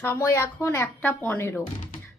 সময় এখন একটা পনেরো।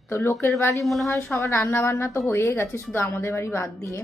তো লোকের বাড়ি মনে হয় সবার রান্না বান্না তো হয়ে গেছে, শুধু আমাদের বাড়ি বাদ দিয়ে।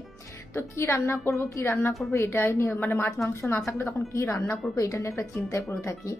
তো কি রান্না করব, কি রান্না করব এটাই নিয়ে মানে মাছ, মাংস না থাকলে তখন কি রান্না করব এটা নিয়ে একটা চিন্তায় পড়ে থাকি।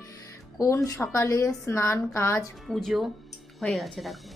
কোন সকালে স্নান, কাজ, পুজো হয়ে গেছে দেখো।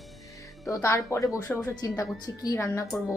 তো তারপরে বসে বসে চিন্তা করছি কি রান্না করব।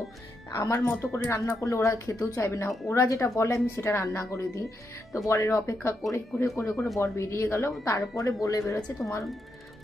আমার মতো করে রান্না করলে ওরা খেতেও চাইবে না। ওরা যেটা বলে আমি সেটা রান্না করে দিই। তো বরের অপেক্ষা করে করে করে করে বর বেরিয়ে গেল। তারপরে বলে বেরোচ্ছে তোমার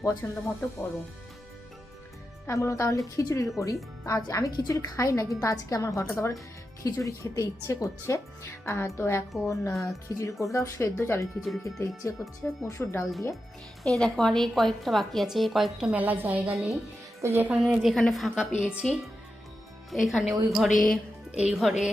পছন্দ মতো করো আমি বললাম, তাহলে খিচুড়ি করি। আজ আমি খিচুড়ি খাই না, কিন্তু আজকে আমার হঠাৎ আবার খিচুড়ি খেতে ইচ্ছে করছে। তো এখন খিচুড়ি করব। তাও সেদ্ধ চালের খিচুড়ি খেতে ইচ্ছে করছে মসুর ডাল দিয়ে। এই দেখো, আর এই কয়েকটা বাকি আছে কয়েকটা মেলা জায়গা নেই। তো যেখানে যেখানে ফাঁকা পেয়েছি, এখানে ওই ঘরে, এই ঘরে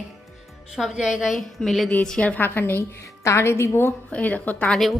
সব জায়গায় মেলে দিয়েছি, আর ফাঁকা নেই। তারে দিব, এই দেখো, তারেও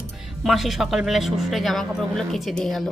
মাসি সকালবেলা শ্বশুরের জামা কাপড়গুলো কেচে দিয়ে গেল।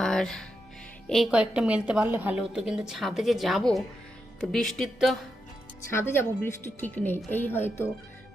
আর এই কয়েকটা মেলতে পারলে ভালো হতো, কিন্তু ছাদে যে যাব, তো বৃষ্টির তো, ছাদে যাব বৃষ্টি ঠিক নেই। এই হয়তো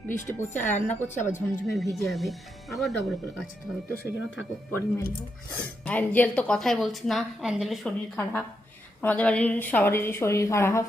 বৃষ্টি পড়ছে, আর রান্না করছে, আবার ঝমঝমে ভিজে যাবে। আবার ডবল করে কাচতে হবে, তো সেই জন্য থাকুক পরই মেলবো অ্যাঞ্জেল তো কথাই বলছে না, অ্যাঞ্জেলের শরীর খারাপ। আমাদের বাড়ির সবারই শরীর খারাপ।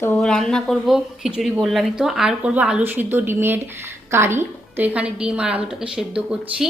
তো রান্না করব, খিচুড়ি বললামই তো। আর করব আলু সিদ্ধ ডিমের কারি। তো এখানে ডিম আর আলুটাকে সেদ্ধ করছি।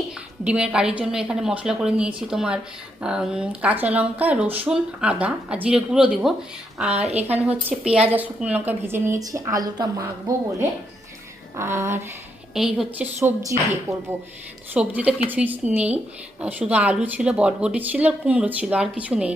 ডিমের কারির জন্য এখানে মশলা করে নিয়েছি তোমার কাঁচা লঙ্কা, রসুন, আদা আর জিরে গুঁড়ো দেবো। আর এখানে হচ্ছে পেঁয়াজ আর শুকনো লঙ্কা ভেজে নিয়েছি। আলুটা মাখবো বলে। আর এই হচ্ছে সবজি দিয়ে করব। সবজি তো কিছুই নেই। শুধু আলু ছিল, বটবটি ছিল, কুমড়ো ছিল, আর কিছু নেই।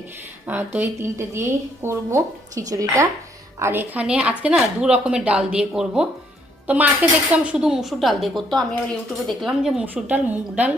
তো এই তিনটে দিয়েই করব খিচুড়িটা। আর এখানে আজকে না দু রকমের ডাল দিয়ে করব। তো মাকে দেখতাম শুধু মুসুর ডাল দিয়ে করতো, আমি আবার ইউটিউবে দেখলাম যে মুসুর ডাল, মুগ ডাল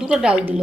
দুটো ডাল দিল।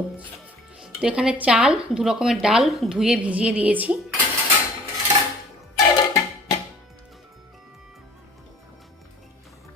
তো এখানে চাল, দু রকমের ডাল ধুয়ে ভিজিয়ে দিয়েছি।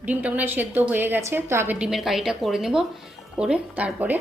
ডিমটা মনে সেদ্ধ হয়ে গেছে, তো আগে ডিমের কারিটা করে নেব, করে তারপরে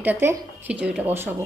এটাতে খিচুড়িটা বসাবো।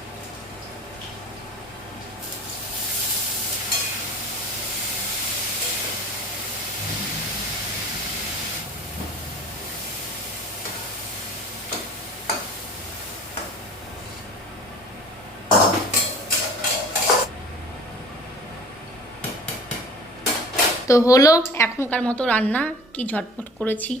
তো হলো এখনকার মতো রান্না, কি ঝটপট করেছি।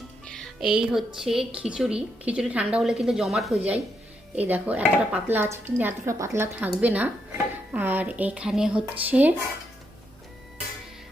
এই হচ্ছে খিচুড়ি। খিচুড়ি ঠান্ডা হলে কিন্তু জমাট হয়ে যায়। এই দেখো, এতটা পাতলা আছে, কিন্তু এতটা পাতলা থাকবে না। আর এখানে হচ্ছে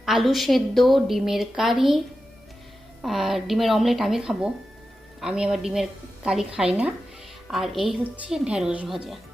আলু সেদ্ধ, ডিমের কারি। আর ডিমের অমলেট আমি খাব। আমি আবার ডিমের কারি খাই না। আর এই হচ্ছে ঢেঁড়স ভাজা।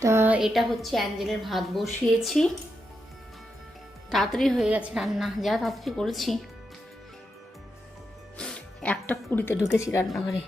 তা এটা হচ্ছে অ্যাঞ্জেলের ভাত বসিয়েছি। তাড়াতাড়ি হয়ে গেছে রান্না, যা তাড়াতাড়ি করেছি। একটা কুড়িতে ঢুকেছি রান্নাঘরে।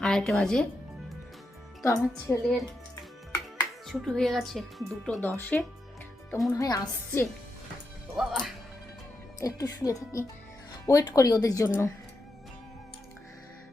আড়াইটে বাজে। তো আমার ছেলের ছুটি হয়ে গেছে দুটো দশে। তো মনে হয় আসছে। বাবা, একটু শুয়ে থাকি। ওয়েট করি ওদের জন্য।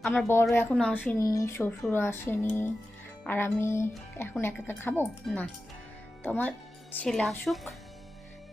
আমার বড় এখনও আসেনি শ্বশুর আসেনি। আর আমি এখন একা একা খাব? না। তো আমার ছেলে আসুক,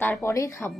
তারপরেই খাব।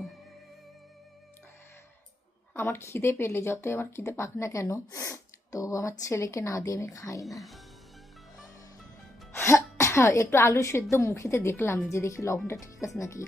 আমার খিদে পেলে, যতই আমার খিদে পাক না কেন, তো আমার ছেলেকে না দিয়ে আমি খাই না। একটু আলু সেদ্ধ মুখেতে দেখলাম যে দেখি লবণটা ঠিক আছে নাকি?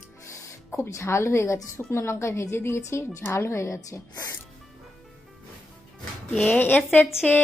খুব ঝাল হয়ে গেছে, শুকনো লঙ্কা ভেজে দিয়েছি, ঝাল হয়ে গেছে। কে এসেছে?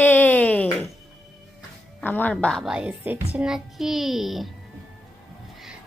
আমার বাবা এসেছে নাকি?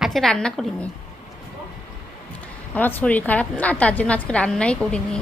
আজকে রান্না করিনি। আমার শরীর খারাপ না, তার জন্য আজকে রান্নাই করিনি।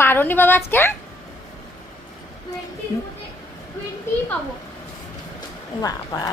পারোনি বাবা আজকে? বাবা।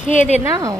খেয়ে দে নাও।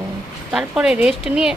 তারপরে রেস্ট নিয়ে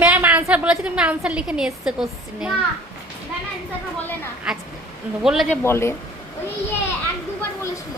ম্যাম আনসার বলেছে তুমি আনসার লিখে নিয়ে এসছে কোশ্চেনে না না। আজকে বললে যে বলে। ইয়ে এক দুবার বলেছিল।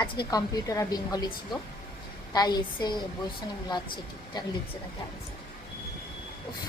আজকে কম্পিউটার আর বেঙ্গলি ছিল তাই এসে বইয়ের সঙ্গে মিলাচ্ছে ঠিকঠাক লিখছে নাকি আনসার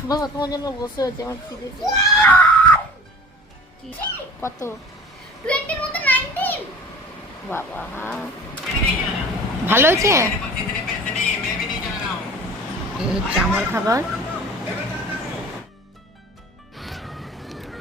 বাবা তোমার জন্য বসে হয়েছে আমার কি? কত? টোয়েন্টির মধ্যে নাইনটিন বাবা। ভালো হয়েছে? এই হচ্ছে আমার খাবার।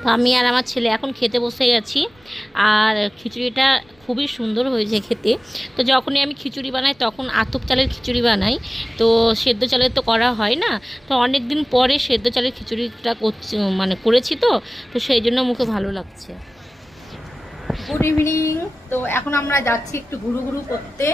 তো আমি আর আমার ছেলে এখন খেতে বসে গেছি আর খিচুড়িটা খুবই সুন্দর হয়েছে খেতে। তো যখনই আমি খিচুড়ি বানাই তখন আতপ চালের খিচুড়ি বানাই। তো সেদ্ধ চালের তো করা হয় না তো অনেক দিন পরে সেদ্ধ চালের খিচুড়িটা করছি মানে করেছি তো তো সেই জন্য মুখে ভালো লাগছে। গুড ইভিনিং তো এখন আমরা যাচ্ছি একটু ঘুরু ঘুরু করতে।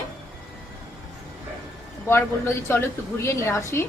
বর বলল যে চলো একটু ঘুরিয়ে নিয়ে আসি।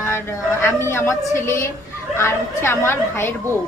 আর আমি আমার ছেলে আর হচ্ছে আমার ভাইয়ের বউ।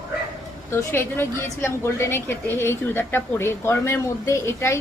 তো সেই জন্য গিয়েছিলাম গোল্ডেনে খেতে এই চুড়িদারটা পরে। গরমের মধ্যে এটাই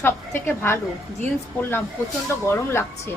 সব থেকে ভালো। জিন্স পরলাম প্রচণ্ড গরম লাগছে।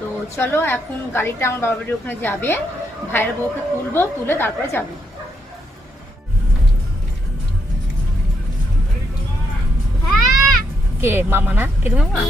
তো চলো এখন গাড়িটা আমার বাবার বাড়ির ওখানে যাবে। ভাইয়ের বউকে তুলবো তুলে তারপরে যাবে। হ্যাঁ। কে? মামা না? কে রে মামা?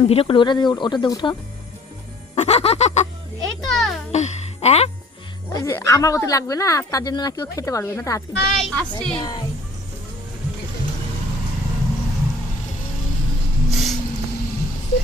আমি ভিডিও করি ওটা দিয়ে ওটা দিয়ে উঠো। এই তো হ্যাঁ আমার মতো লাগবে না তার জন্য নাকি ও খেতে পারবে না তো আজকে আসছি।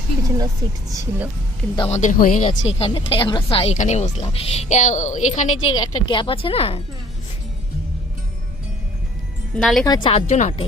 পিছনে সিট ছিল কিন্তু আমাদের হয়ে গেছে এখানে তাই আমরা এখানে বসলাম। এখানে যে একটা গ্যাপ আছে না নাহলে এখানে চারজন আটে।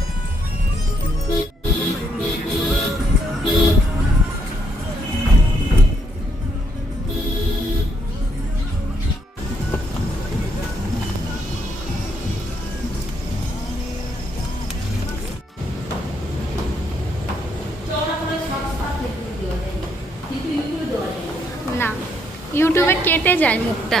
ইউটিউবে কেটে যায় মুখটা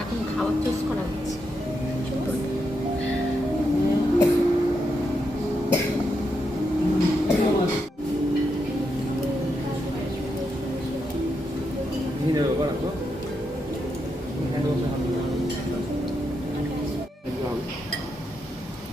এখন খাবার চুজ করা হচ্ছে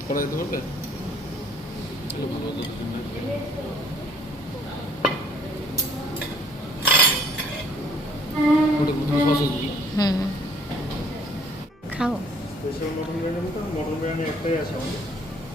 করা যেতে পারবে তাহলে ভালো হতো ওটা প্রথমে সস দিই হুম। খাও। স্পেশাল মটন বিরিয়ানির মতো মটন বিরিয়ানি একটাই আছে আমাদের।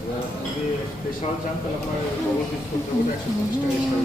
এবার যদি স্পেশাল চান তাহলে আপনার ডবল পিস করতে হবে একশো পঞ্চাশ টাকা extra।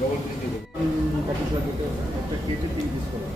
ডবল পিস দিয়ে দেবো। কত টাকা দিতে একটা কেটে তিন পিস করে।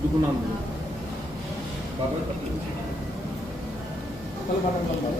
দুটো নাম দেবো। বাটার তাহলে বাটার বাটার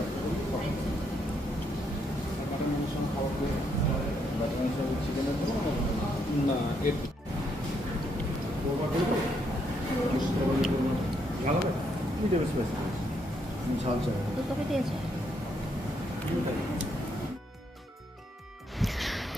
বাটার মাংস খাওয়া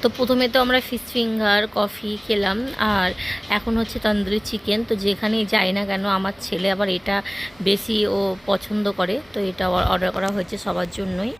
তো প্রথমে তো আমরা ফিশ ফিঙ্গার কফি খেলাম, আর এখন হচ্ছে তন্দুরি চিকেন তো যেখানেই যাই না কেন, আমার ছেলে আবার এটা বেশি ও পছন্দ করে, তো এটা অর্ডার করা হয়েছে সবার জন্যই।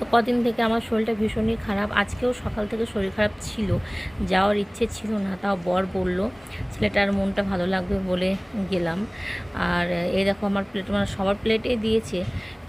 তো কদিন থেকে আমার শরীরটা ভীষণই খারাপ। আজকেও সকাল থেকে শরীর খারাপ ছিল, যাওয়ার ইচ্ছে ছিল না, তাও বর বলল, ছেলেটার মনটা ভালো লাগবে বলে গেলাম। আর এই দেখো আমার প্লেট মানে সবার প্লেটে দিয়েছে,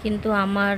কিন্তু আমার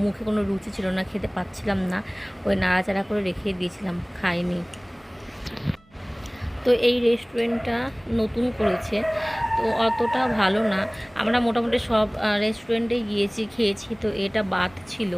মুখে কোনো রুচি ছিল না, খেতে পাচ্ছিলাম না। ওই নাড়াচাড়া করে রেখে দিয়েছিলাম, খাইনি। তো এই রেস্টুরেন্টটা নতুন করেছে। তো অতটা ভালো না। আমরা মোটামুটি সব রেস্টুরেন্টে গিয়েছি, খেয়েছি, তো এটা বাদ ছিল।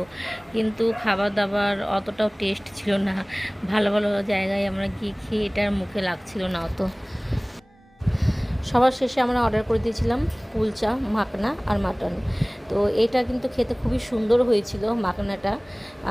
কিন্তু খাবার দাবার অতটাও টেস্ট ছিল না। ভালো ভালো জায়গায় আমরা গিয়ে খেয়ে এটার মুখে লাগছিল না অত। সবার শেষে আমরা অর্ডার করে দিয়েছিলাম কুলচা মাকনা আর মাটন তো এটা কিন্তু খেতে খুবই সুন্দর হয়েছিল মাখনাটা।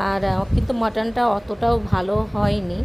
আর কিন্তু মাটনটা অতটাও ভালো হয়নি,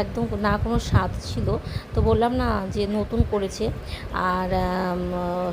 একদম না কোনো স্বাদ ছিল। তো বললাম না যে নতুন করেছে। আর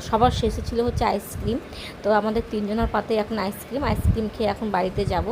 সবার শেষে ছিল হচ্ছে আইসক্রিম। তো আমাদের তিনজনের পাতে এখন আইসক্রিম। আইসক্রিম খেয়ে এখন বাড়িতে যাব।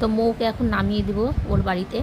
তো মৌকে এখন নামিয়ে দিব ওর বাড়িতে।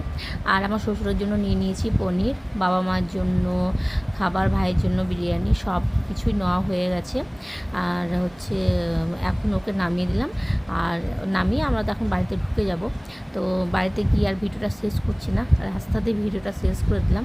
আর আমার শ্বশুরের জন্য নিয়ে নিয়েছি পনির, বাবা মার জন্য খাবার, ভাইয়ের জন্য বিরিয়ানি, সব কিছুই নেওয়া হয়ে গেছে। আর হচ্ছে, এখন ওকে নামিয়ে দিলাম। আর নামিয়ে আমরা তো এখন বাড়িতে ঢুকে যাব। তো বাড়িতে গিয়ে আর ভিডিওটা শেষ করছি না রাস্তাতে ভিডিওটা শেষ করে দিলাম।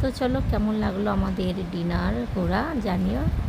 তো চলো, কেমন লাগল আমাদের ডিনার, ঘোরা জানিও।